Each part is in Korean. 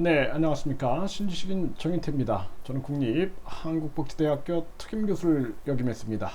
네, 안녕하십니까. 신지식인 정인태입니다. 저는 국립 한국복지대학교 특임교수를 역임했습니다.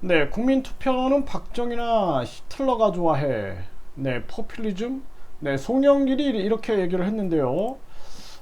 네, 국민투표는 박정희나 히틀러가 좋아해. 네, 포퓰리즘. 네, 송영길이 이렇게 얘기를 했는데요.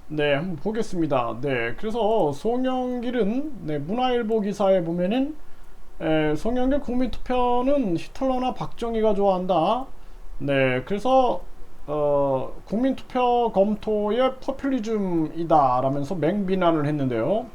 네, 한번 보겠습니다. 네, 그래서 송영길은 네, 문화일보 기사에 보면은 에, 송영길 국민투표는 히틀러나 박정희가 좋아한다. 네, 그래서 어, 국민투표 검토의 포퓰리즘이다라면서 맹비난을 했는데요.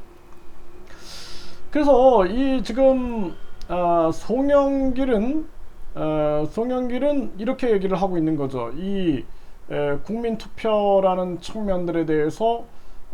그래서 이 지금 어, 송영길은 어, 송영길은 이렇게 얘기를 하고 있는 거죠. 이 에, 국민투표라는 측면들에 대해서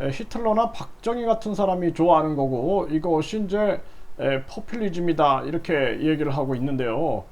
에, 히틀러나 박정희 같은 사람이 좋아하는 거고 이것이 이제 에, 포퓰리즘이다 이렇게 얘기를 하고 있는데요.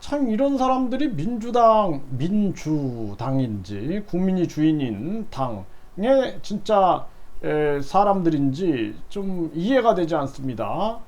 참 이런 사람들이 민주당 민주당인지 국민이 주인인 당의 진짜 에, 사람들인지 좀 이해가 되지 않습니다.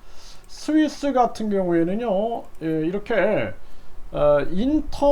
스위스 같은 경우에는요 에, 이렇게 어, 인터넷에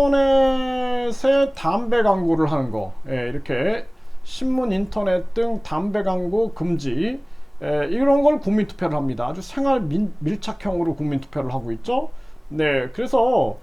담배 광고를 하는 거 예, 이렇게 신문 인터넷 등 담배 광고 금지 예, 이런 걸 국민 투표를 합니다. 아주 생활 민, 밀착형으로 국민 투표를 하고 있죠. 네, 그래서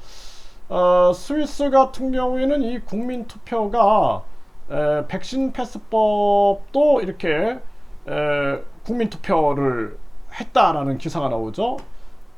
어, 스위스 같은 경우에는 이 국민 투표가 에, 백신 패스법도 이렇게 에, 국민 투표를 했다라는 기사가 나오죠.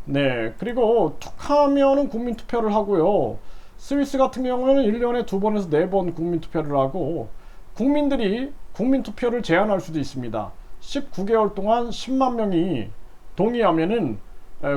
네, 그리고 툭하면은 국민 투표를 하고요. 스위스 같은 경우에는 1년에 두 번에서 네 번 국민 투표를 하고 국민들이 국민 투표를 제한할 수도 있습니다. 19개월 동안 10만 명이 동의하면은 에,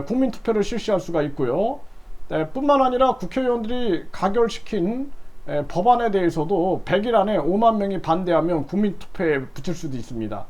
국민 투표를 실시할 수가 있고요. 네, 뿐만 아니라 국회의원들이 가결시킨 에, 법안에 대해서도 100일 안에 5만 명이 반대하면 국민 투표에 붙일 수도 있습니다.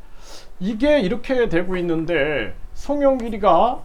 이게 이렇게 되고 있는데 송영길이가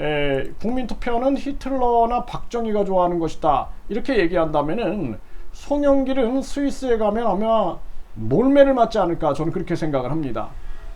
에, 국민 투표는 히틀러나 박정희가 좋아하는 것이다 이렇게 얘기한다면은 송영길은 스위스에 가면 아마 몰매를 맞지 않을까 저는 그렇게 생각을 합니다.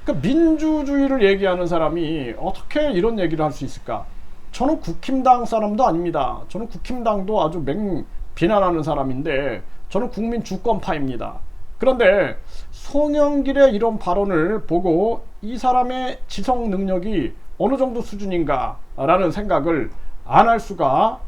그러니까 민주주의를 얘기하는 사람이 어떻게 이런 얘기를 할 수 있을까? 저는 국힘당 사람도 아닙니다. 저는 국힘당도 아주 맹 비난하는 사람인데 저는 국민 주권파입니다. 그런데 송영길의 이런 발언을 보고 이 사람의 지성 능력이 어느 정도 수준인가라는 생각을 안 할 수가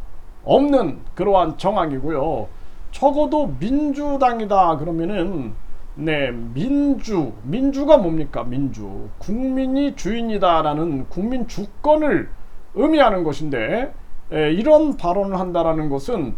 없는 그러한 정황이고요. 적어도 민주당이다 그러면은 네 민주. 민주가 뭡니까? 민주. 국민이 주인이다라는 국민 주권을 의미하는 것인데 에, 이런 발언을 한다라는 것은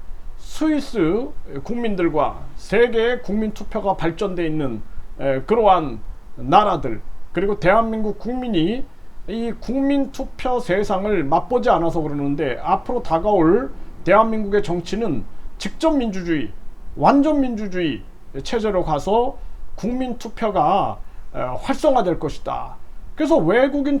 스위스 국민들과 세계의 국민 투표가 발전돼 있는 에, 그러한 나라들 그리고 대한민국 국민이 이 국민 투표 세상을 맛보지 않아서 그러는데 앞으로 다가올 대한민국의 정치는 직접 민주주의, 완전 민주주의 체제로 가서 국민 투표가 활성화될 것이다. 그래서 외국인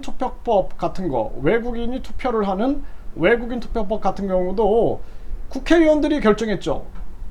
투표법 같은 거, 외국인이 투표를 하는 외국인 투표법 같은 경우도 국회의원들이 결정했죠.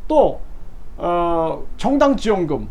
또 어, 정당 지원금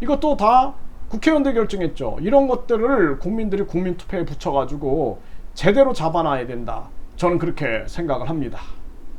이것도 다 국회의원들이 결정했죠. 이런 것들을 국민들이 국민 투표에 붙여가지고 제대로 잡아놔야 된다. 저는 그렇게 생각을 합니다.